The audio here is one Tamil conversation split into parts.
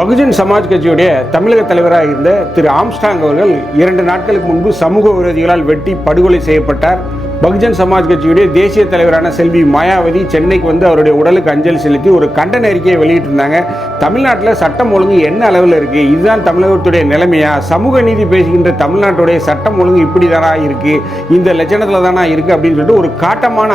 பகுஜன் சமாஜ் கட்சியுடைய தமிழக தலைவராக இருந்த திரு ஆம்ஸ்டாங் அவர்கள் இரண்டு நாட்களுக்கு முன்பு சமூக விரோதிகளால் வெட்டி படுகொலை செய்யப்பட்டார். பகுஜன் சமாஜ் கட்சியுடைய தேசிய தலைவரான செல்வி மாயாவதி சென்னைக்கு வந்து அவருடைய உடலுக்கு அஞ்சலி செலுத்தி ஒரு கண்டன அறிக்கையை வெளியிட்டிருந்தாங்க. தமிழ்நாட்டில் சட்டம் ஒழுங்கு என்ன அளவில் இருக்குது இதுதான் தமிழகத்துடைய நிலைமையா? சமூக நீதி பேசுகின்ற தமிழ்நாட்டுடைய சட்டம் ஒழுங்கு இப்படி தானா இருக்குது இந்த லட்சணத்தில் தானா இருக்குது அப்படின்னு சொல்லிட்டு ஒரு காட்டமான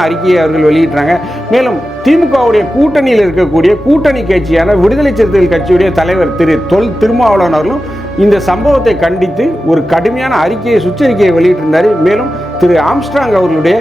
அறிக்கையை அவர்கள் வெளியிட்டாங்க மேலும் திமுகவுடைய கூட்டணியில் இருக்கக்கூடிய கூட்டணி கட்சியான விடுதலை சிறுத்தைகள் கட்சியுடைய தலைவர் திரு தொல் திருமாவளவன் அவர்களும் இந்த சம்பவத்தை கண்டித்து ஒரு கடுமையான அறிக்கையை சுற்றறிக்கையை வெளியிட்டிருந்தார். மேலும் திரு ஆம்ஸ்ட்ராங் அவர்களுடைய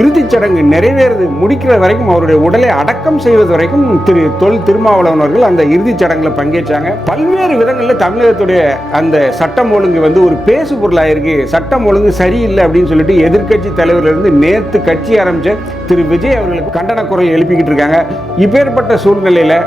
இறுதிச் சடங்கு நிறைவேறது முடிக்கிற வரைக்கும் அவருடைய உடலை அடக்கம் செய்வது வரைக்கும் திரு தொல் திருமாவளவன் அவர்கள் அந்த இறுதிச் சடங்கில் பங்கேற்றாங்க. பல்வேறு விதங்களில் தமிழகத்துடைய அந்த சட்டம் ஒழுங்கு வந்து ஒரு பேசு பொருளாக இருக்கு சட்டம் ஒழுங்கு சரியில்லை அப்படின்னு சொல்லிட்டு எதிர்க்கட்சி தலைவரிலிருந்து நேற்று கட்சி ஆரம்பிச்ச திரு விஜய் அவர்களுக்கு கண்டன குறை எழுப்பிக்கிட்டு இருக்காங்க. இப்பேற்பட்ட சூழ்நிலையில்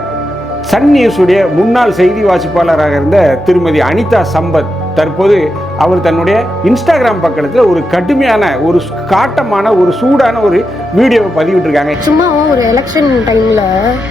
சன் நியூஸுடைய முன்னாள் செய்தி வாசிப்பாளராக இருந்த திருமதி அனிதா சம்பத் தற்போது அவர் தன்னுடைய இன்ஸ்டாகிராம் பக்கத்தில் ஒரு கடுமையான ஒரு காட்டமான ஒரு சூடான ஒரு வீடியோவை பதிவிட்டிருக்காங்க. சும்மா ஒரு எலெக்ஷன் டைமில்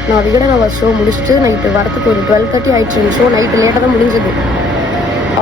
நான் விகடனவா ஷோ முடிச்சுட்டு நைட்டு வரத்துக்கு ஒரு டுவெல் தேர்ட்டி ஆயிடுச்சு. ஷோ நைட்டு லேட்டாக தான் முடிஞ்சது.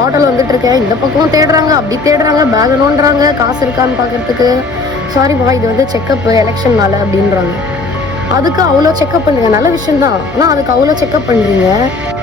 ஆட்டோவில் வந்துட்டு இருக்கேன். இந்த பக்கம் தேடுறாங்க. அப்படி தேடுறாங்க. பேக் நோண்டுறாங்க. காசு இருக்கான்னு பார்க்கறதுக்கு சாரி பா இது வந்து செக்கப் எலெக்ஷன்னால அப்படின்றாங்க. அதுக்கு அவ்வளோ செக்கப் பண்ணுங்க நல்ல விஷயம் தான் ஆனால் அதுக்கு அவ்வளோ செக்கப் பண்ணுறீங்க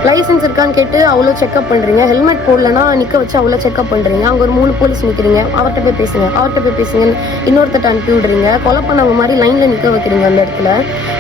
லைசன்ஸ் இருக்கான்னு கேட்டு அவ்வளோ செக்கப் பண்ணுறீங்க ஹெல்மெட் போடலன்னா நிற்க வச்சு அவ்வளோ செக்கப் பண்ணுறீங்க அங்கே ஒரு மூணு போலீஸ் நிற்கிறீங்க அவர்கிட்ட போய் பேசுங்க. அவர்கிட்ட போய் பேசுங்க இன்னொருத்தட்ட அனுப்பி விடுறீங்க. கொலை பண்ணவங்க மாதிரி லைனில் நிற்க வைக்கிறீங்க அந்த இடத்துல.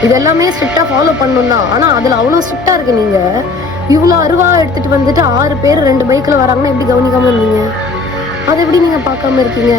இது எல்லாமே ஸ்ட்ரிக்டாக ஃபாலோ பண்ணணும் தான். ஆனால் அதில் அவ்வளோ ஸ்ட்ரிக்டாக இருக்கு நீங்கள் இவ்வளோ அருவா எடுத்துகிட்டு வந்துட்டு ஆறு பேர் ரெண்டு பைக்கில் வராங்கன்னா எப்படி கவனிக்காமல் இருந்தீங்க? அதை எப்படி நீங்கள் பார்க்காம இருக்கீங்க?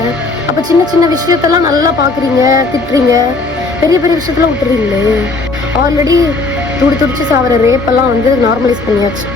அப்போ சின்ன சின்ன விஷயத்தெல்லாம் நல்லா பார்க்குறீங்க திட்டுறீங்க. பெரிய பெரிய விஷயத்தெல்லாம் விட்டுறீங்களே? ஆல்ரெடி துடி துடிச்சு சாவர ரேப்பெல்லாம் வந்து நார்மலைஸ் பண்ணியாச்சு.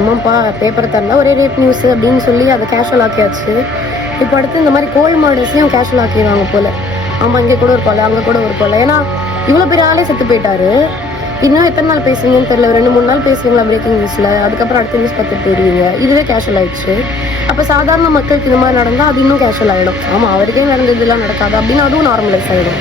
ஆமாப்பா பேப்பரை தரல ஒரே ரேப் நியூஸ் அப்படின்னு சொல்லி அதை கேஷுவல் ஆக்கியாச்சு. இப்போ அடுத்து இந்த மாதிரி கோல் மாடல்ஸையும் கேஷுவல் ஆக்கிடுவாங்க போல. ஆமாம் இங்கே கூட ஒரு கொலை அங்கே கூட ஒரு கொலை. ஏன்னா இவ்வளோ பெரிய ஆளே செத்து போயிட்டாரு. இன்னும் எத்தனை நாள் பேசுவீங்கன்னு தெரியல. ஒரு ரெண்டு மூணு நாள் பேசுவீங்களா பிரேக்கிங் நியூஸில் அதுக்கப்புறம் அடுத்த நியூஸ் பார்த்து போயிடுவீங்க இதுவே கேஷுவல் ஆயிடுச்சு. அப்போ சாதாரண மக்களுக்கு இந்த மாதிரி நடந்தால் அது இன்னும் கேஷுவல் ஆகிடும் ஆமாம் அவருக்கே நடந்ததுலாம் நடக்காது. அப்படின்னு அதுவும் நார்மலைஸ் ஆகிடும்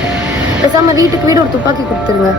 பேசாமல் வீட்டுக்கு வீடு ஒரு துப்பாக்கி கொடுத்துருங்க.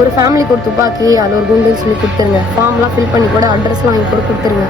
ஒரு ஃபேமிலிக்கு ஒரு துப்பாக்கி அது ஒரு குண்டுன்னு சொல்லி கொடுத்துருங்க. ஃபார்ம்லாம் ஃபில் பண்ணி கூட அட்ரஸ்லாம் வாங்கி கூட கொடுத்துருங்க.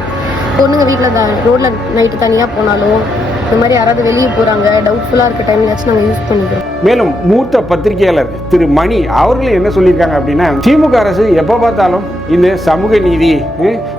பொண்ணுங்க வீட்டில் தான் ரோட்டில் நைட்டு தனியாக போனாலும் இந்த மாதிரி யாராவது வெளியே போகிறாங்க டவுட்ஃபுல்லாக இருக்க டைம்லாச்சும் நாங்கள் யூஸ் பண்ணிக்கிறோம். மேலும் மூத்த பத்திரிகையாளர் திரு மணி அவர்களும் என்ன சொல்லியிருக்காங்க அப்படின்னா திமுக அரசு எப்போ பார்த்தாலும் இந்த சமூக நீதி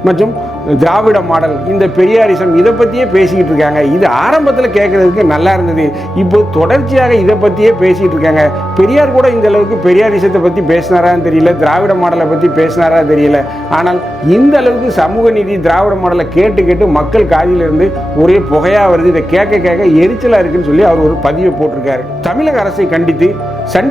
மற்றும் திராவிட மாடல் இந்த பெரியாரிசம் இதை பற்றியே பேசிக்கிட்டு இருக்காங்க. இது ஆரம்பத்தில் கேட்கறதுக்கு நல்லா இருந்தது. இப்போ தொடர்ச்சியாக இதை பற்றியே பேசிகிட்டு இருக்காங்க. பெரியார் கூட இந்த அளவுக்கு பெரியாரிசத்தை பற்றி பேசினாரான்னு தெரியல. திராவிட மாடலை பற்றி பேசினாரா தெரியல. ஆனால் இந்த அளவுக்கு சமூக நீதி திராவிட மாடலை கேட்டு கேட்டு மக்கள் காதிலிருந்து ஒரே புகையா வருது. இதை கேட்க கேட்க எரிச்சலாக இருக்குன்னு சொல்லி அவர் ஒரு பதிவை போட்டிருக்காரு. தமிழக அரசை கண்டித்து சன்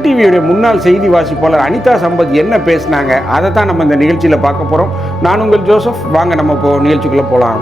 டிவியுடைய முன்னாள் செய்தி வாசிப்பாளர் அனிதா சம்பத் என்ன பேசினாங்க அதை தான் நம்ம இந்த நிகழ்ச்சியில் பார்க்க போகிறோம் நான் உங்கள் ஜோசப் வாங்க நம்ம இப்போ நிகழ்ச்சிக்குள்ளே போகலாம்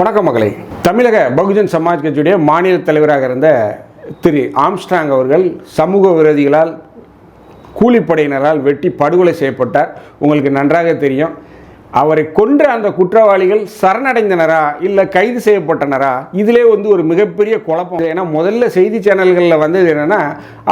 வணக்கம் மகளே. தமிழக பகுஜன் சமாஜ் கட்சியுடைய மாநில தலைவராக இருந்த திரு ஆம்ஸ்ட்ராங் அவர்கள் சமூக விரோதிகளால் கூலிப்படையினரால் வெட்டி படுகொலை செய்யப்பட்டார். உங்களுக்கு நன்றாக தெரியும். அவரை கொன்ற அந்த குற்றவாளிகள் சரணடைந்தனரா இல்லை கைது செய்யப்பட்டனரா? இதிலே வந்து ஒரு மிகப்பெரிய குழப்பம். ஏன்னா முதல்ல செய்தி சேனல்களில் வந்தது என்னென்னா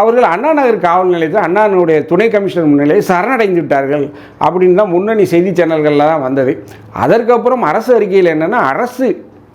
அவர்கள் அண்ணா நகர் காவல் நிலையத்தில் அண்ணானுடைய துணை கமிஷனர் முன்னிலையில் சரணடைந்து விட்டார்கள் அப்படின்னு தான் முன்னணி செய்தி சேனல்களில் தான் வந்தது. அதற்கப்புறம் அரசு அறிக்கையில் என்னென்னா அரசு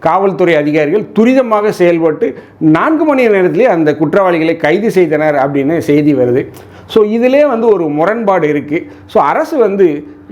காவல்துறை அதிகாரிகள் துரிதமாக செயல்பட்டு நான்கு மணி நேரத்திலே அந்த குற்றவாளிகளை கைது செய்தனர் அப்படின்னு செய்தி வருது. ஸோ இதிலே வந்து ஒரு முரண்பாடு இருக்குது ஸோ அரசு வந்து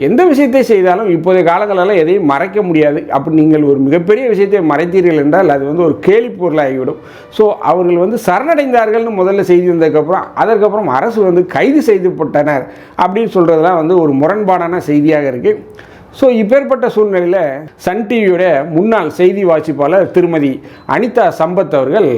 எந்த விஷயத்தை செய்தாலும் இப்போதைய காலங்களில் எதையும் மறைக்க முடியாது. அப்படி நீங்கள் ஒரு மிகப்பெரிய விஷயத்தை மறைத்தீர்கள் என்றால் அது வந்து ஒரு கேலி பொருளாகிவிடும். ஸோ அவர்கள் வந்து சரணடைந்தார்கள்னு முதல்ல செய்தி வந்ததுக்கப்புறம் அதற்கப்புறம் அரசு வந்து கைது செய்துப்பட்டனர் அப்படின்னு சொல்கிறதுலாம் வந்து ஒரு முரண்பாடான செய்தியாக இருக்குது ஸோ இப்பேற்பட்ட சூழ்நிலையில் சன் டிவியோட முன்னாள் செய்தி வாசிப்பாளர் திருமதி அனிதா சம்பத் அவர்கள்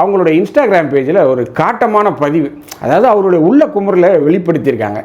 அவங்களோட இன்ஸ்டாகிராம் பேஜில் ஒரு காட்டமான பதிவு அதாவது அவருடைய உள்ள குமுறலை வெளிப்படுத்தியிருக்காங்க.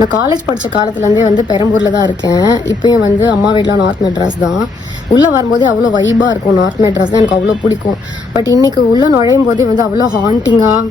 நான் காலேஜ் படித்த காலத்துலேருந்தே வந்து பெரம்பூரில் தான் இருக்கேன். இப்போயும் வந்து அம்மா வீட்டில் நார்த் மெட்ராஸ் தான். உள்ளே வரும்போதே அவ்வளோ வைபாக இருக்கும் நார்த் மெட்ராஸ் தான். எனக்கு அவ்வளோ பிடிக்கும். பட் இன்றைக்கி உள்ளே நுழையும் போதே வந்து அவ்வளோ ஹாண்டிங்காக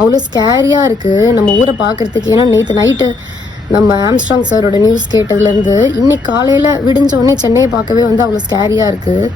அவ்வளோ ஸ்கேரியாக இருக்குது நம்ம ஊரை பார்க்குறதுக்கு. ஏன்னா நேற்று நைட்டு நம்ம ஆம்ஸ்ட்ராங் சாரோட நியூஸ் கேட்டதுலேருந்து இன்னைக்கு காலையில் விடிஞ்ச உடனே சென்னையை பார்க்கவே வந்து அவ்வளோ ஸ்கேரியாக இருக்குது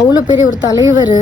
அவ்வளோ பெரிய ஒரு தலைவர்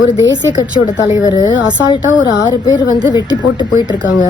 ஒரு தேசிய கட்சியோட தலைவர் அசால்ட்டாக ஒரு ஆறு பேர் வந்து வெட்டி போட்டு போயிட்டுருக்காங்க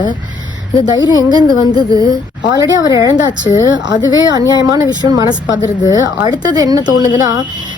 இந்த தைரியம் எங்கேருந்து வந்தது? ஆல்ரெடி அவர் இழந்தாச்சு. அதுவே அநியாயமான விஷயம் மனசு பதறுது. அடுத்தது என்ன தோணுதுன்னா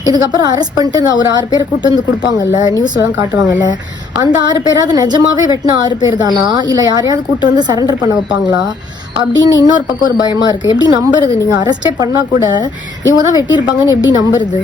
இதுக்கப்புறம் அரெஸ்ட் பண்ணிட்டு இந்த ஒரு ஆறு பேரை கூட்டு வந்து கொடுப்பாங்கல்ல நியூஸ்லாம் காட்டுவாங்கல்ல அந்த ஆறு பேராவது நிஜமாவே வெட்டின ஆறு பேர் தானா? இல்ல யாரையாவது கூட்டு வந்து சரண்டர் பண்ண வைப்பாங்களா? அப்படின்னு இன்னொரு பக்கம் ஒரு பயமா இருக்கு. எப்படி நம்புறது? நீங்க அரெஸ்டே பண்ணா கூட இவங்க தான் வெட்டியிருப்பாங்கன்னு எப்படி நம்புறது?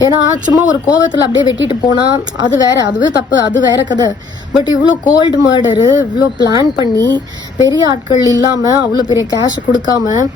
ஏன்னா சும்மா ஒரு கோவத்துல அப்படியே வெட்டிட்டு போனா அது வேற அதுவே தப்பு அது வேற கதை. பட் இவ்வளோ கோல்டு மர்டரு இவ்வளோ பிளான் பண்ணி பெரிய ஆட்கள் இல்லாம அவ்வளோ பெரிய கேஷ் கொடுக்காம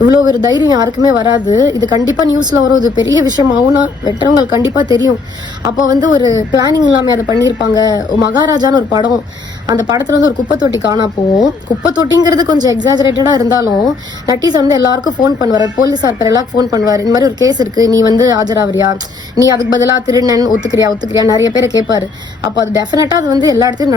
இவ்வளோ ஒரு தைரியம் யாருக்குமே வராது. இது கண்டிப்பா நியூஸ்ல வரும். இது பெரிய விஷயமாகும்னா வெட்டுறவங்களுக்கு கண்டிப்பா தெரியும். அப்போ வந்து ஒரு பிளானிங் இல்லாம அதை பண்ணியிருப்பாங்க. மகாராஜான்னு ஒரு படம். அந்த படத்துல வந்து ஒரு குப்பை தொட்டி காணா போவோம். குப்பை தொட்டிங்கிறது கொஞ்சம் எக்ஸாஜரேட்டடா இருந்தாலும் நட்டீஸ் வந்து எல்லாருக்கும் ஃபோன் பண்ணுவார். போலீஸார் பேர் எல்லாருக்கும் ஃபோன் பண்ணுவார். இந்த மாதிரி ஒரு கேஸ் இருக்கு. நீ வந்து ஆஜராவறியா? நீ அதுக்கு பதிலாக திருநன் ஒத்துக்கிறியா ஒத்துக்கிறியா நிறைய பேரை கேட்பாரு. அப்போ அது டெஃபினட்டாக அது வந்து எல்லா இடத்துலையும்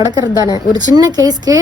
நடக்கிறது தானே. ஒரு சின்ன கேஸ்க்கே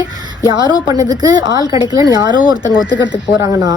யாரோ பண்ணதுக்கு ஆள் கிடைக்கலன்னு யாரோ ஒருத்தங்க ஒத்துக்கிறதுக்கு போறாங்கன்னா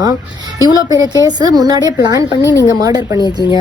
இவ்வளோ பெரிய கேஸ் முன்னாடியே பிளான் பண்ணி நீங்க மர்டர் பண்ணியிருக்கீங்க.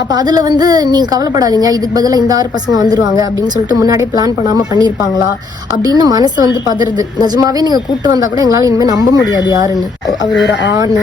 அப்போ அதுல வந்து நீங்க கவலைப்படாதீங்க. இதுக்கு பதிலாக இந்த ஆறு பசங்க வந்துருவாங்க அப்படின்னு சொல்லிட்டு முன்னாடியே பிளான் பண்ணாம பண்ணியிருப்பாங்களா அப்படின்னு மனசு வந்து பதறுது. நிஜமாவே நீங்க கூப்பிட்டு வந்தா கூட எங்களால இனிமே நம்ப முடியாது யாருன்னு. அவர் ஒரு ஆண்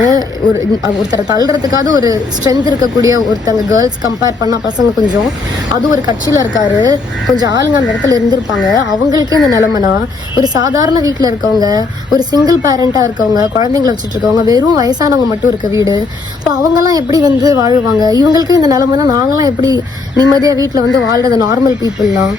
ஒரு ஒருத்தரை தள்ளுறதுக்காவது ஒரு ஸ்ட்ரென்த் இருக்கக்கூடிய ஒருத்தங்க கேர்ள்ஸ் கம்பேர் பண்ணா பசங்க கொஞ்சம் அது ஒரு கட்சியில இருக்காரு கொஞ்சம் ஆளுங்க அந்த இடத்துல இருந்திருப்பாங்க. அவங்களுக்கே இந்த நிலைமைனா ஒரு சாதாரண வீட்டில் இருக்கவங்க ஒரு சிங்கிள் பேரண்டா இருக்கவங்க குழந்தைங்களை வச்சுட்டு இருக்கவங்க வெறும் வயசானவங்க மட்டும் இருக்க வீடு. இப்போ அவங்கெல்லாம் எப்படி வந்து வாழ்வாங்க? இவங்களுக்கு இந்த நிலைமைனா நாங்களாம் எப்படி நிம்மதியாக வீட்டில் வந்து வாழ்றது நார்மல் பீப்புளெலாம்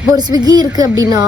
இப்போ ஒரு ஸ்விக்கி இருக்கு அப்படின்னா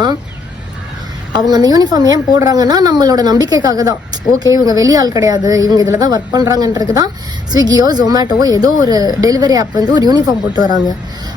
அவங்க அந்த யூனிஃபார்ம் ஏன் போடுறாங்கன்னா நம்மளோட நம்பிக்கைக்காக தான் ஓகே இவங்க வெளியாள் கிடையாது. இவங்க இதில் தான் ஒர்க் பண்ணுறாங்கன்றது தான் ஸ்விக்கியோ ஜொமேட்டோவோ ஏதோ ஒரு டெலிவரி ஆப் வந்து ஒரு யூனிஃபார்ம் போட்டு வராங்க.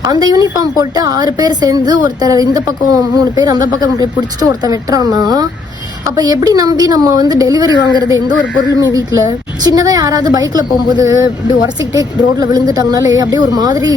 அந்த யூனிஃபார்ம் போட்டு ஆறு பேர் சேர்ந்து ஒருத்தர் இந்த பக்கம் மூணு பேர் அந்த பக்கம் இப்படி பிடிச்சிட்டு ஒருத்தன் வெட்டுறான்னா அப்ப எப்படி நம்பி நம்ம வந்து டெலிவரி வாங்குறது எந்த ஒரு பொருளுமே வீட்டில் சின்னதா யாராவது பைக்ல போகும்போது இப்படி உரசிக்கிட்டே ரோட்ல விழுந்துட்டாங்கனாலே அப்படியே ஒரு மாதிரி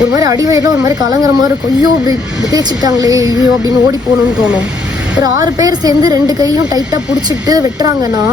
ஒரு மாதிரி அடிவயிறுல ஒரு மாதிரி கலங்குற மாதிரி இருக்கும். ஐயோ இப்படி இப்படி தேய்ச்சிட்டாங்களே ஐயோ அப்படின்னு ஓடி போகணும்னு தோணும். ஒரு ஆறு பேர் சேர்ந்து ரெண்டு கையும் டைட்டா பிடிச்சிட்டு வெட்டுறாங்கன்னா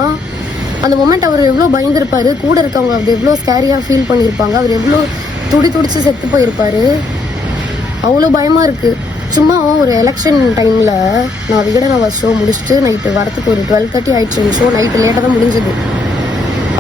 அந்த மொமெண்ட் அவர் எவ்வளோ பயந்துருப்பாரு? கூட இருக்கவங்க அவர் எவ்வளோ ஸ்கேரியா ஃபீல் பண்ணியிருப்பாங்க அவர் எவ்வளோ துடி துடிச்சு செத்து போயிருப்பாரு? அவ்வளோ பயமா இருக்கு. சும்மா ஒரு எலெக்ஷன் டைம்ல நான் விகடன ஷோ முடிச்சுட்டு நைட்டு வரத்துக்கு ஒரு டுவெல் தேர்ட்டி ஆயிடுச்சு. ஷோ நைட்டு லேட்டாக தான் முடிஞ்சது.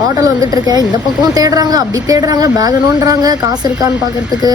ஆட்டோல வந்துட்டு இருக்கேன். இந்த பக்கம் தேடுறாங்க. அப்படி தேடுறாங்க. பேக் நோண்டுறாங்க. காசு இருக்கான்னு பார்க்கறதுக்கு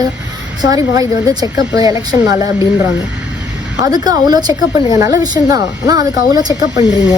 சாரிப்பா இது வந்து செக்கப் எலெக்ஷன்னால அப்படின்றாங்க. அதுக்கு அவ்வளோ செக்அப் பண்ணுங்க நல்ல விஷயம் தான் ஆனால் அதுக்கு அவ்வளோ செக்அப் பண்ணுறீங்க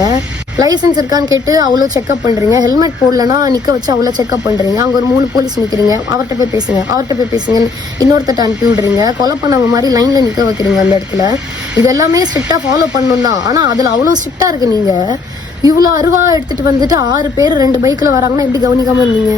லைசன்ஸ் இருக்கான்னு கேட்டு அவ்வளோ செக்அப் பண்ணுறீங்க ஹெல்மெட் போடலன்னா நிற்க வச்சு அவ்வளோ செக்அப் பண்ணுறீங்க அங்கே ஒரு மூணு போலீஸ் நிற்கிறீங்க அவர்கிட்ட போய் பேசுங்க. அவர்கிட்ட போய் பேசுங்க இன்னொருத்தட்ட அனுப்பி விடுறீங்க. கொலை பண்ணவங்க மாதிரி லைனில் நிற்க வைக்கிறீங்க அந்த இடத்துல. இது எல்லாமே ஸ்ட்ரிக்டாக ஃபாலோ பண்ணணும் தான். ஆனால் அதில் அவ்வளோ ஸ்ட்ரிக்டாக இருக்குது நீங்கள் இவ்வளோ அருவா எடுத்துகிட்டு வந்துட்டு ஆறு பேர் ரெண்டு பைக்கில் வராங்கன்னா எப்படி கவனிக்காமல் இருந்தீங்க?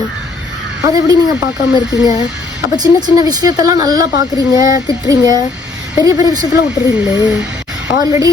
அதை எப்படி நீங்கள் பார்க்காம இருக்கீங்க? அப்போ சின்ன சின்ன விஷயத்தெல்லாம் நல்லா பார்க்குறீங்க திட்டுறீங்க. பெரிய பெரிய விஷயத்தெல்லாம் விட்டுறீங்களே? ஆல்ரெடி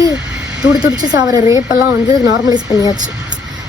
துடி துடிச்சு சாவர ரேப்பெல்லாம் வந்து நார்மலைஸ் பண்ணியாச்சு.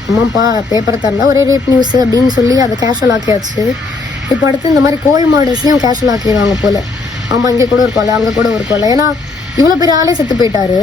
அம்மாப்பா பேப்பரை தரல ஒரே ரேப் நியூஸ் அப்படின்னு சொல்லி அதை கேஷுவல் ஆக்கியாச்சு. இப்போ அடுத்து இந்த மாதிரி கோழி மாடல்ஸ்லையும் கேஷுவல் ஆக்கிடுவாங்க போல. ஆமாம் இங்கே கூட ஒரு கொலை அங்கே கூட ஒரு கொலை. ஏன்னா இவ்வளோ பெரிய ஆளே செத்து போயிட்டாரு.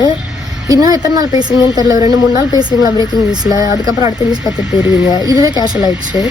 இன்னும் எத்தனை நாள் பேசுவீங்கன்னு தெரியல. ஒரு ரெண்டு மூணு நாள் பேசுவீங்களா பிரேக்கிங் நியூஸில் அதுக்கப்புறம் அடுத்த நியூஸ் பார்த்துட்டு போயிருவீங்க. இதுவே கேஷுவல் ஆயிடுச்சு.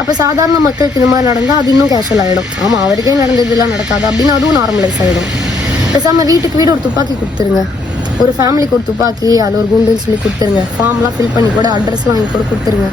அப்போ சாதாரண மக்களுக்கு இந்த மாதிரி நடந்தால் அது இன்னும் கேஷுவல் ஆகிடும் ஆமாம் அவருக்கே நடந்ததுலாம் நடக்காது அப்படின்னு அதுவும் நார்மலைஸ் ஆகிடும் பேசாம வீட்டுக்கு வீடு ஒரு துப்பாக்கி கொடுத்துருங்க. ஒரு ஃபேமிலிக்கு ஒரு துப்பாக்கி அதில் ஒரு குண்டுன்னு சொல்லி கொடுத்துருங்க. ஃபார்ம்லாம் ஃபில் பண்ணி கூட அட்ரஸ்லாம் வாங்கி கூட கொடுத்துருங்க.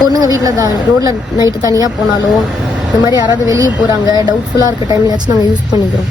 பொண்ணுங்க வீட்டில் தான் ரோட்டில் நைட்டு தனியாக போனாலும் இந்த மாதிரி யாராவது வெளியே போகிறாங்க டவுட்ஃபுல்லாக இருக்க டைம்லயாச்சும் நாங்கள் யூஸ் பண்ணிக்கிறோம்.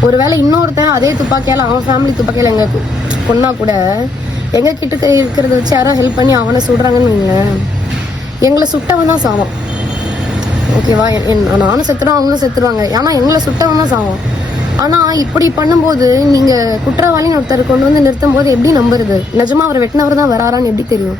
ஒருவேளை இன்னொருத்தன் அதே துப்பாக்கியால் அவன் ஃபேமிலி துப்பாக்கியால எங்கள் கொன்னா கூட எங்கள் கிட்ட இருக்கிறத வச்சு யாரோ ஹெல்ப் பண்ணி அவனை சுடுறாங்கன்னு வைங்களேன். எங்களை சுட்டவன் தான் சாவான். ஓகேவா என்- என்- நானும் செத்துறோம் அவங்களும் செத்துருவாங்க ஏன்னா எங்களை சுட்டவன் தான் சாவான். ஆனால் இப்படி பண்ணும்போது நீங்கள் குற்றவாளின்னு ஒருத்தர் கொண்டு வந்து நிறுத்தும் போது எப்படி நம்புறது? நிஜமா அவர் வெட்டினவர் தான் வராரான்னு எப்படி தெரியும்?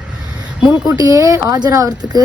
முன்கூட்டியே ஆஜராகிறதுக்கு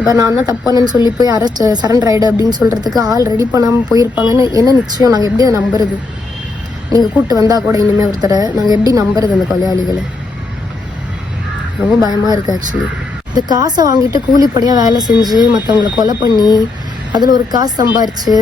இப்போ நான் தான் தப்பானு சொல்லி போய் அரெஸ்ட் சரண்டர் ஆயிடு அப்படின்னு சொல்றதுக்கு ஆள் ரெடி பண்ணாமல் போயிருப்பாங்கன்னு என்ன நிச்சயம்? நாங்கள் எப்படி அதை நம்புறது? நீங்கள் கூப்பிட்டு வந்தால் கூட இனிமே ஒருத்தரை நாங்கள் எப்படி நம்புறது அந்த கொலையாளிகளை? ரொம்ப பயமாக இருக்கு ஆக்சுவலி இந்த காசை வாங்கிட்டு கூலிப்படியாக வேலை செஞ்சு மற்றவங்களை கொலை பண்ணி அதில் ஒரு காசு சம்பாரிச்சு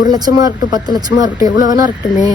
ஒரு லட்சமாக இருக்கட்டும் பத்து லட்சமாக இருக்கட்டும் எவ்வளோ வேணா இருக்கட்டுமே.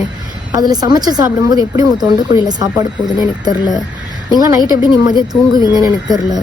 அதில் சமைச்சு சாப்பிடும்போது எப்படி உங்கள் தொண்டைக்குழியில் சாப்பாடு போகுதுன்னு எனக்கு தெரில நீங்களாம் நைட் எப்படி நிம்மதியாக தூங்குவீங்கன்னு எனக்கு தெரில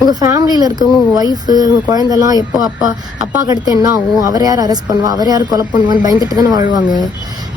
உங்கள் ஃபேமிலியில் இருக்கவங்க உங்கள் ஒய்ஃபு உங்கள் குழந்தெல்லாம் எப்போ அப்பா அப்பாவுக்கு அடுத்து என்ன ஆகும்? அவர் யார் அரெஸ்ட் பண்ணுவா? அவர் யார் கொலை பண்ணுவான்னு பயந்துட்டு தானே வாழ்வாங்க.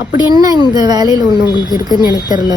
அப்படி என்ன இந்த வேலையில் ஒன்று உங்களுக்கு இருக்குதுன்னு எனக்கு தெரில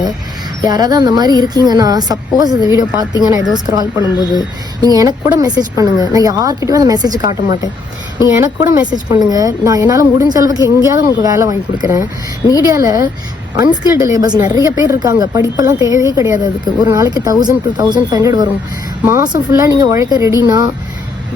யாராவது அந்த மாதிரி இருக்கீங்கன்னா சப்போஸ் இந்த வீடியோ பார்த்தீங்கன்னா ஏதோ ஸ்க்ரால் பண்ணும்போது நீங்கள் எனக்கு கூட மெசேஜ் பண்ணுங்கள் நான் யார்கிட்டயும் அந்த மெசேஜ் காட்ட மாட்டேன். நீங்கள் எனக்கு கூட மெசேஜ் பண்ணுங்கள் நான் என்னால் முடிஞ்ச அளவுக்கு எங்கேயாவது உங்களுக்கு வேலை வாங்கி கொடுக்குறேன். மீடியாவில் அன்ஸ்கில்டு லேபர்ஸ் நிறைய பேர் இருக்காங்க. படிப்பெல்லாம் தேவையே கிடையாது அதுக்கு. ஒரு நாளைக்கு thousand two thousand five hundred வரும். மாதம் ஃபுல்லாக நீங்கள் உழைக்க ரெடினா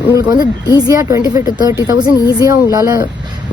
உங்களுக்கு வந்து ஈஸியாக twenty five to thirty thousand ஈஸியாக உங்களால்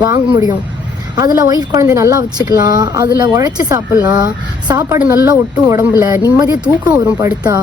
வாங்க முடியும். அதில் ஒய்ஃப் குழந்தைய நல்லா வச்சுக்கலாம். அதில் உழைச்சி சாப்பிட்லாம். சாப்பாடு நல்லா ஒட்டும் உடம்புல. நிம்மதியாக தூக்கம் வரும் படுத்தா.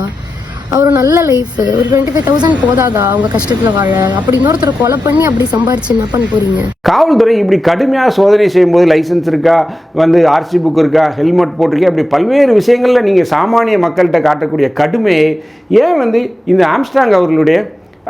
அவர் நல்ல லைஃப் ஒரு டுவெண்ட்டி ஃபைவ் தௌசண்ட் போதாதா? அவங்க கஷ்டத்தில் வாழ. அப்படி இன்னொருத்தரை கொலை பண்ணி அப்படி சம்பாரிச்சு என்ன பண்ண போறீங்க? காவல்துறை இப்படி கடுமையாக சோதனை செய்யும்போது லைசன்ஸ் இருக்கா? வந்து ஆர்சி புக் இருக்கா? ஹெல்மெட் போட்டிருக்கா? அப்படி பல்வேறு விஷயங்களில் நீங்கள் சாமானிய மக்கள்கிட்ட காட்டக்கூடிய கடுமையை ஏன் வந்து இந்த ஆம்ஸ்டாங் அவர்களுடைய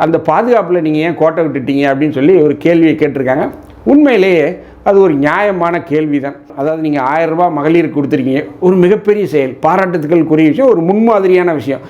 அந்த பாதுகாப்பில் நீங்கள் ஏன் கோட்டை விட்டுட்டீங்க அப்படின்னு சொல்லி ஒரு கேள்வியை கேட்டிருக்காங்க. உண்மையிலேயே அது ஒரு நியாயமான கேள்வி தான் அதாவது நீங்கள் ஆயிரம் ரூபாய் மகளிருக்கு கொடுத்துருக்கீங்க. ஒரு மிகப்பெரிய செயல் பாராட்டுத்துக்களுக்குரிய விஷயம் ஒரு முன்மாதிரியான விஷயம்.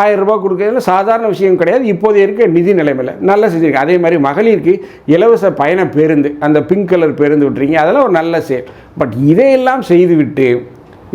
ஆயிரம் ரூபாய் கொடுக்கறதுல சாதாரண விஷயம் கிடையாது. இப்போதைய இருக்க நிதி நிலைமையில் நல்லா செஞ்சுருக்கு அதே மாதிரி மகளிருக்கு இலவச பயண பேருந்து அந்த பிங்க் கலர் பேருந்து விட்டுறீங்க அதெல்லாம் ஒரு நல்ல செயல். பட் இதையெல்லாம் செய்துவிட்டு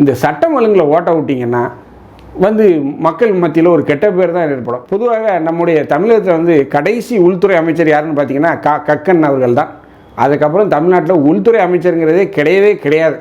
இந்த சட்டம் ஒழுங்கில் ஓட்ட விட்டிங்கன்னா வந்து மக்கள் மத்தியில் ஒரு கெட்ட பேர் தான் ஏற்படும். பொதுவாக நம்முடைய தமிழகத்தில் வந்து கடைசி உள்துறை அமைச்சர் யாருன்னு பார்த்தீங்கன்னா க கக்கன் அவர்கள் தான். அதுக்கப்புறம் தமிழ்நாட்டில் உள்துறை அமைச்சருங்கிறதே கிடையவே கிடையாது.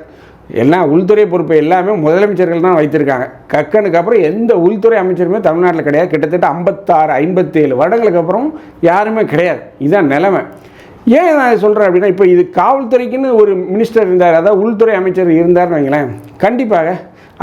எல்லாம் உள்துறை பொறுப்பை எல்லாமே முதலமைச்சர்கள் தான் வைத்திருக்காங்க. கக்கனுக்கு அப்புறம் எந்த உள்துறை அமைச்சருமே தமிழ்நாட்டில் கிடையாது. கிட்டத்தட்ட ஐம்பத்தாறு ஐம்பத்தேழு வருடங்களுக்கு அப்புறம் யாருமே கிடையாது. இதுதான் நிலைமை. ஏன் நான் சொல்கிறேன் அப்படின்னா இப்போ இது காவல்துறைக்குன்னு ஒரு மினிஸ்டர் இருந்தார் அதாவது உள்துறை அமைச்சர் இருந்தார்னு வைங்களேன். கண்டிப்பாக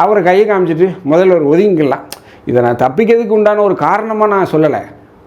அவரை கையை காமிச்சிட்டு முதல்வர் ஒதுங்கிக்கலாம் இதை நான் தப்பிக்கிறதுக்கு உண்டான ஒரு காரணமாக நான் சொல்லலை.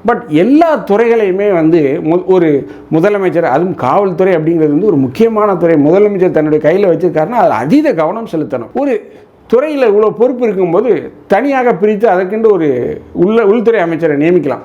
பட் எல்லா துறைகளையுமே வந்து மு ஒரு முதலமைச்சர் அதுவும் காவல்துறை அப்படிங்கிறது வந்து ஒரு முக்கியமான துறை. முதலமைச்சர் தன்னுடைய கையில் வச்சிருக்காருன்னா அதில் அதீத கவனம் செலுத்தணும். ஒரு துறையில் இவ்வளோ பொறுப்பு இருக்கும்போது தனியாக பிரித்து அதற்கென்று ஒரு உள்ள உள்துறை அமைச்சரை நியமிக்கலாம்.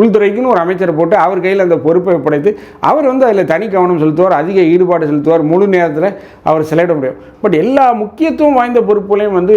உள்துறைக்குன்னு ஒரு அமைச்சரை போட்டு அவர் கையில் அந்த பொறுப்பை படைத்து அவர் வந்து அதில் தனி கவனம் செலுத்துவார் அதிக ஈடுபாடு செலுத்துவார் முழு நேரத்தில் அவர் செலவிட முடியும். பட் எல்லா முக்கியத்துவம் வாய்ந்த பொறுப்புகளையும் வந்து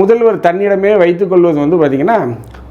முதல்வர் தன்னிடமே வைத்துக்கொள்வது வந்து பார்த்திங்கன்னா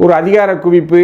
ஒரு அதிகார குவிப்பு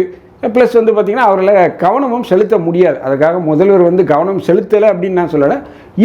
ப்ளஸ் வந்து பார்த்திங்கன்னா அவரில் கவனமும் செலுத்த முடியாது. அதுக்காக முதல்வர் வந்து கவனம் செலுத்தலை அப்படின்னு நான் சொல்லலை.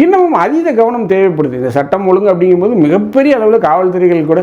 இன்னமும் அதீத கவனம் தேவைப்படுது. இந்த சட்டம் ஒழுங்கு அப்படிங்கும்போது மிகப்பெரிய அளவில் காவல்துறைகள் கூட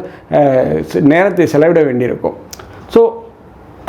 நேரத்தை செலவிட வேண்டியிருக்கும். ஸோ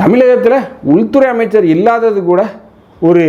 தமிழகத்தில் உள்துறை அமைச்சர் இல்லாதது கூட ஒரு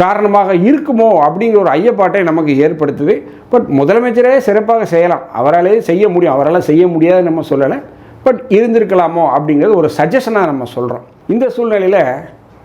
காரணமாக இருக்குமோ அப்படிங்கிற ஒரு ஐயப்பாட்டை நமக்கு ஏற்படுத்துது. பட் முதலமைச்சரே சிறப்பாக செய்யலாம். அவராலே செய்ய முடியும். அவரால் செய்ய முடியாதுன்னு நம்ம சொல்லலை. பட் இருந்திருக்கலாமோ அப்படிங்கிறது ஒரு சஜஷனாக நம்ம சொல்கிறோம் இந்த சூழ்நிலையில்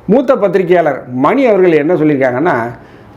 மூத்த பத்திரிகையாளர் மணி அவர்கள் என்ன சொல்லியிருக்காங்கன்னா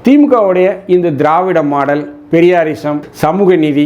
திமுகவுடைய இந்த திராவிட மாடல் பெரியாரிசம் சமூக நீதி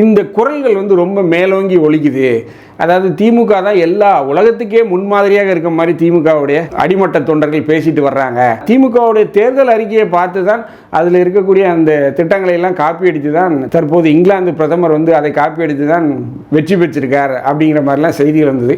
இந்த குரல்கள் வந்து ரொம்ப மேலோங்கி ஒழிக்குது அதாவது திமுக தான் எல்லா உலகத்துக்கே முன்மாதிரியாக இருக்க மாதிரி திமுகவுடைய அடிமட்ட தொண்டர்கள் பேசிட்டு வர்றாங்க. திமுகவுடைய தேர்தல் அறிக்கையை பார்த்து தான் அதில் இருக்கக்கூடிய அந்த திட்டங்களை எல்லாம் காப்பி அடித்து தான் தற்போது இங்கிலாந்து பிரதமர் வந்து அதை காப்பி அடித்து தான் வெற்றி பெற்றிருக்கார் அப்படிங்கிற மாதிரிலாம் செய்திகள் வந்தது.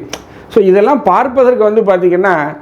ஸோ இதெல்லாம் பார்ப்பதற்கு வந்து பார்த்திங்கன்னா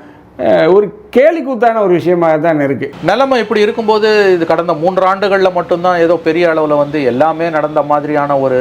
ஒரு ஒரு கேலிக்கூத்தான ஒரு விஷயமாக தான் இருக்குது நிலைமை இப்படி இருக்கும்போது இது கடந்த மூன்று ஆண்டுகளில் மட்டும்தான் ஏதோ பெரிய அளவில் வந்து எல்லாமே நடந்த மாதிரியான ஒரு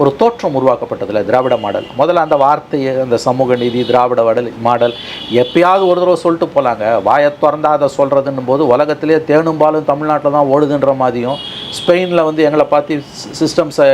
ஒரு தோற்றம் உருவாக்கப்பட்டதில்ல திராவிட மாடல். முதல்ல அந்த வார்த்தையை அந்த சமூக நீதி திராவிட வடல் மாடல் எப்பயாவது ஒரு தடவை சொல்லிட்டு போகலாங்க வாயை திறந்தா அதை சொல்கிறதுன்னும் போது உலகத்திலே தேனும் பாலும் தமிழ்நாட்டில் தான் ஓடுதுன்ற மாதிரியும் ஸ்பெயினில் வந்து எங்களை பார்த்து சிஸ்டம்ஸை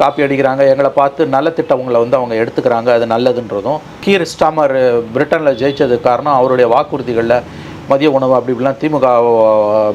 காப்பி அடிக்கிறாங்க எங்களை பார்த்து நல்ல திட்டங்களை வந்து அவங்க எடுத்துக்கிறாங்க அது நல்லதுன்றதும். கீர் ஸ்டாமர் பிரிட்டனில் ஜெயிச்சதுக்கு காரணம் அவருடைய வாக்குறுதிகளில் மதிய உணவு அப்படி இப்படிலாம் திமுக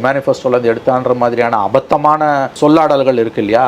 மேனிஃபெஸ்டோலேருந்து எடுத்தான்ற மாதிரியான அபத்தமான சொல்லாடல்கள் இருக்கு இல்லையா?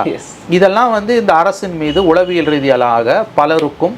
இதெல்லாம் வந்து இந்த அரசின் மீது உளவியல் ரீதியாலாக பலருக்கும்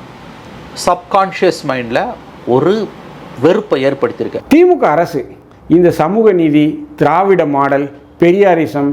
சப்கான்ஷியஸ் மைண்டில் ஒரு வெறுப்பை ஏற்படுத்தியிருக்கு. திமுக அரசு இந்த சமூக நீதி திராவிட மாடல் பெரியாரிசம்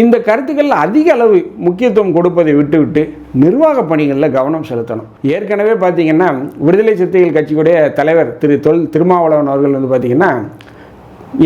இந்த கருத்துக்களில் அதிக அளவு முக்கியத்துவம் கொடுப்பதை விட்டுவிட்டு நிர்வாக பணிகளில் கவனம் செலுத்தணும். ஏற்கனவே பார்த்தீங்கன்னா விடுதலை சிறுத்தைகள் கட்சியுடைய தலைவர் திரு தொல் திருமாவளவன் அவர்கள் வந்து பார்த்தீங்கன்னா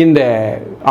இந்த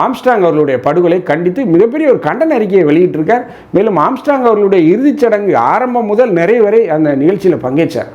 ஆம்ஸ்டாங் அவர்களுடைய படுகொலை கண்டித்து மிகப்பெரிய ஒரு கண்டன அறிக்கையை வெளியிட்டிருக்கார். மேலும் ஆம்ஸ்டாங் அவர்களுடைய இறுதிச் சடங்கு ஆரம்பம் முதல் நிறைவரை வரை அந்த நிகழ்ச்சியில் பங்கேற்றார்.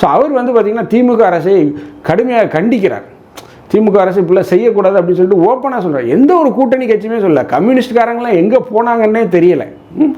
ஸோ அவர் வந்து பார்த்திங்கன்னா திமுக அரசை கடுமையாக கண்டிக்கிறார். திமுக அரசு இப்படிலாம் செய்யக்கூடாது அப்படின்னு சொல்லிட்டு ஓப்பனாக சொல்கிறார் எந்த ஒரு கூட்டணி கட்சியுமே சொல்லல. கம்யூனிஸ்ட்காரங்களாம் எங்கே போனாங்கன்னே தெரியலை. ம்?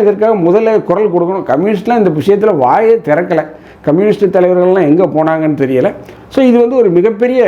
இதற்காக முதல்ல குரல் கொடுக்கணும். கம்யூனிஸ்ட்லாம் இந்த விஷயத்தில் வாயே திறக்கலை. கம்யூனிஸ்ட் தலைவர்கள்லாம் எங்கே போனாங்கன்னு தெரியலை. ஸோ இது வந்து ஒரு மிகப்பெரிய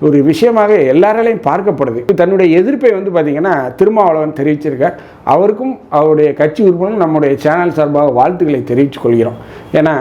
ஒரு விஷயமாக எல்லாராலையும் பார்க்கப்படுது. தன்னுடைய எதிர்ப்பை வந்து பார்த்திங்கன்னா திருமாவளவன் தெரிவிச்சிருக்கார். அவருக்கும் அவருடைய கட்சி உறுப்பினர்கள் நம்முடைய சேனல் சார்பாக வாழ்த்துக்களை தெரிவித்துக் கொள்கிறோம். ஏன்னா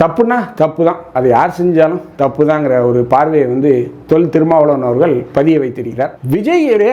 தப்புனா தப்பு தான் அது யார் செஞ்சாலும் தப்பு தாங்கிற ஒரு பார்வையை வந்து தொல் திருமாவளவன் அவர்கள் பதிய வைத்திருக்கிறார். விஜயுடைய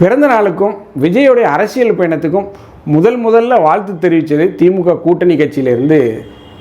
பிறந்த நாளுக்கும் விஜயுடைய அரசியல் பயணத்துக்கும் முதல் முதல்ல வாழ்த்து தெரிவித்தது திமுக கூட்டணி கட்சியிலிருந்து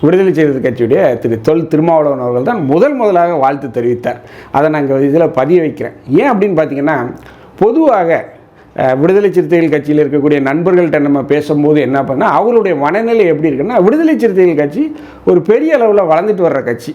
விடுதலை செய்தது கட்சியுடைய திரு தொல் திருமாவளவன் அவர்கள் தான் முதல் முதலாக வாழ்த்து தெரிவித்தார். அதை நாங்கள் இதில் பதிய வைக்கிறேன். ஏன் அப்படின்னு பார்த்தீங்கன்னா பொதுவாக விடுதலை சிறுத்தைகள் கட்சியில் இருக்கக்கூடிய நண்பர்கள்ட்ட நம்ம பேசும்போது என்ன பண்ணால் அவங்களுடைய மனநிலை எப்படி இருக்குன்னா விடுதலை சிறுத்தைகள் கட்சி ஒரு பெரிய அளவில் வளர்ந்துட்டு வர்ற கட்சி.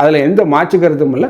அதில் எந்த மாற்று கருத்தும் இல்லை.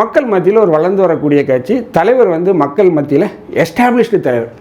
மக்கள் மத்தியில் ஒரு வளர்ந்து வரக்கூடிய கட்சி. தலைவர் வந்து மக்கள் மத்தியில் எஸ்டாப்ளிஷ்டு தலைவர்.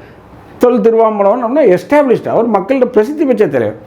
தொல் திருவாமலவன் எஸ்டாப்ளிஷ்டு அவர் மக்கள்கிட்ட பிரசித்தி பெற்ற தலைவர்.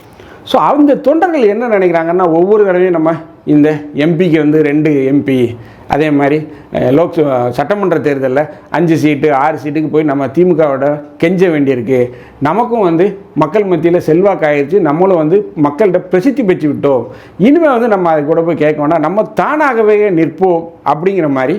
ஸோ அந்த தொண்டர்கள் என்ன நினைக்கிறாங்கன்னா ஒவ்வொரு தடவையும் நம்ம இந்த எம்பிக்கு வந்து ரெண்டு எம்பி அதே மாதிரி லோக் சட்டமன்ற தேர்தலில் அஞ்சு சீட்டு ஆறு சீட்டுக்கு போய் நம்ம திமுகவோட கெஞ்ச வேண்டியிருக்கு. நமக்கும் வந்து மக்கள் மத்தியில் செல்வாக்கு ஆயிடுச்சு நம்மளும் வந்து மக்கள்கிட்ட பிரசித்தி பெற்று விட்டோம். இனிமேல் வந்து நம்ம அது கூட போய் கேட்க வேண்டாம் நம்ம தானாகவே நிற்போம் அப்படிங்கிற மாதிரி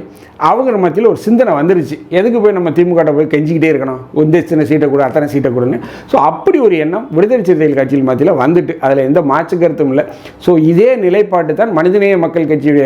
அவங்க மத்தியில் ஒரு சிந்தனை வந்துருச்சு. எதுக்கு போய் நம்ம திமுக போய் கெஞ்சிக்கிட்டே இருக்கணும்? இந்த சின்ன சீட்டை கூட அத்தனை சீட்டை கொடுங்க ஸோ அப்படி ஒரு எண்ணம் விடுதலை சிறுத்தைகள் கட்சியில் மத்தியில் வந்துட்டு அதில் எந்த மாற்று கருத்தும் இல்லை. ஸோ இதே நிலைப்பாட்டு தான் மனிதநேய மக்கள் கட்சியில்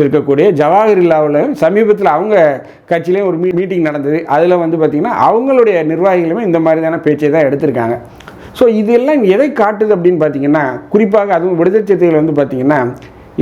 இருக்கக்கூடிய ஜவா இருக்கக்கூடிய ஜவாஹர்லாவில் சமீபத்தில் அவங்க கட்சியிலையும் ஒரு மீட்டிங் நடந்தது. அதில் வந்து பார்த்திங்கன்னா அவங்களுடைய நிர்வாகிகளுமே இந்த மாதிரியான பேச்சை தான் எடுத்திருக்காங்க. ஸோ இதெல்லாம் எதை காட்டுது அப்படின்னு பார்த்தீங்கன்னா குறிப்பாக அதுவும் விடுதலை சிறுத்தைகள் வந்து பார்த்திங்கன்னா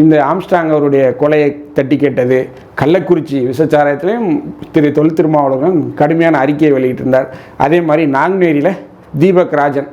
இந்த ஆம்ஸ்டாங் அவருடைய கொலையை தட்டி கேட்டது கள்ளக்குறிச்சி விசச்சாரத்திலையும் திரு தொல் திருமாவளவன் கடுமையான அறிக்கையை வெளியிட்டிருந்தார். அதே மாதிரி நாங்குநேரியில் தீபக் ராஜன்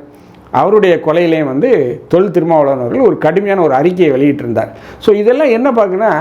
அவருடைய கொலையிலையும் வந்து தொல் திருமாவளவன் அவர்கள் ஒரு கடுமையான ஒரு அறிக்கையை வெளியிட்டிருந்தார். ஸோ இதெல்லாம் என்ன பார்க்குன்னா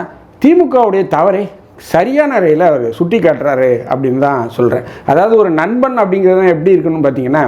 திமுகவுடைய தவறை சரியான அறையில் அவர் சுட்டி காட்டுறாரு அப்படின்னு தான் சொல்கிறேன் அதாவது ஒரு நண்பன் அப்படிங்கிறது எப்படி இருக்கணும்னு பார்த்தீங்கன்னா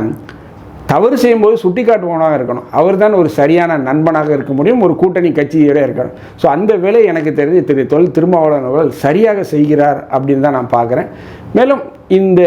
தவறு செய்யும்போது சுட்டி காட்டுபவனாக இருக்கணும். அவர் தான் ஒரு சரியான நண்பனாக இருக்க முடியும் ஒரு கூட்டணி கட்சியோட இருக்கணும். ஸோ அந்த வேலை எனக்கு தெரிஞ்சு திரு தொல் திருமாவளவன் அவர்கள் சரியாக செய்கிறார் அப்படின்னு தான் நான் பார்க்குறேன். மேலும் இந்த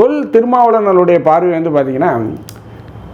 தொல் திருமாவளவனுடைய பார்வை வந்து பார்த்திங்கன்னா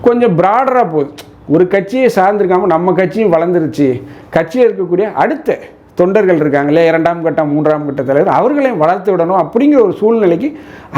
கொஞ்சம் ப்ராடராக போகுது. ஒரு கட்சியை சார்ந்திருக்காமல் நம்ம கட்சியும் வளர்ந்துருச்சு. கட்சியில் இருக்கக்கூடிய அடுத்த தொண்டர்கள் இருக்காங்களே இரண்டாம் கட்டம் மூன்றாம் கட்ட தலைவர் அவர்களையும் வளர்த்து விடணும் அப்படிங்கிற ஒரு சூழ்நிலைக்கு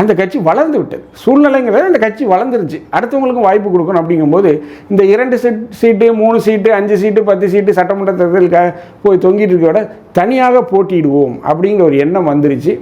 அந்த கட்சி வளர்ந்து விட்டது. சூழ்நிலைங்கிறது அந்த கட்சி வளர்ந்துருச்சு. அடுத்தவங்களுக்கும் வாய்ப்பு கொடுக்கணும் அப்படிங்கும்போது இந்த இரண்டு சீட் சீட்டு மூணு சீட்டு அஞ்சு சீட்டு பத்து சீட்டு சட்டமன்ற தேர்தலுக்காக போய் தொங்கிட்டு இருக்க விட தனியாக போட்டியிடுவோம் அப்படிங்கிற ஒரு எண்ணம் வந்துருச்சு.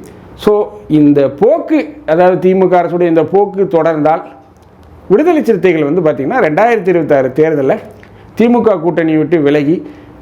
ஸோ இந்த போக்கு அதாவது திமுக அரசுடைய இந்த போக்கு தொடர்ந்தால் விடுதலை சிறுத்தைகள் வந்து பார்த்திங்கன்னா ரெண்டாயிரத்தி இருபத்தாறு தேர்தலில் திமுக கூட்டணி விட்டு விலகி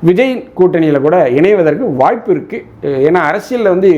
விஜய் கூட்டணியில் கூட இணைவதற்கு வாய்ப்பு இருக்குது ஏன்னா அரசியலில் வந்து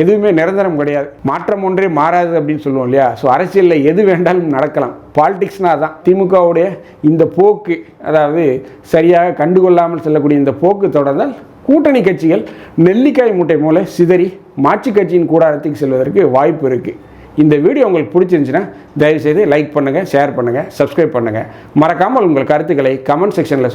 எதுவுமே நிரந்தரம் கிடையாது. மாற்றம் ஒன்றே மாறாது அப்படின்னு சொல்லுவோம் இல்லையா? ஸோ அரசியலில் எது வேண்டாலும் நடக்கலாம். பாலிடிக்ஸ்னா தான் திமுகவுடைய இந்த போக்கு அதாவது சரியாக கண்டுகொள்ளாமல் செல்லக்கூடிய இந்த போக்கு தொடர்ந்தால் கூட்டணி கட்சிகள் நெல்லிக்காய் மூட்டை மூல சிதறி மாட்சி கட்சியின் கூடாரத்துக்கு செல்வதற்கு வாய்ப்பு இருக்குது இந்த வீடியோ உங்களுக்கு பிடிச்சிருந்துச்சுன்னா தயவுசெய்து லைக் பண்ணுங்கள் ஷேர் பண்ணுங்கள் சப்ஸ்கிரைப் பண்ணுங்கள் மறக்காமல் உங்கள் கருத்துக்களை கமெண்ட் செக்ஷனில்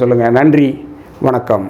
சொல்லுங்கள் நன்றி. வணக்கம்.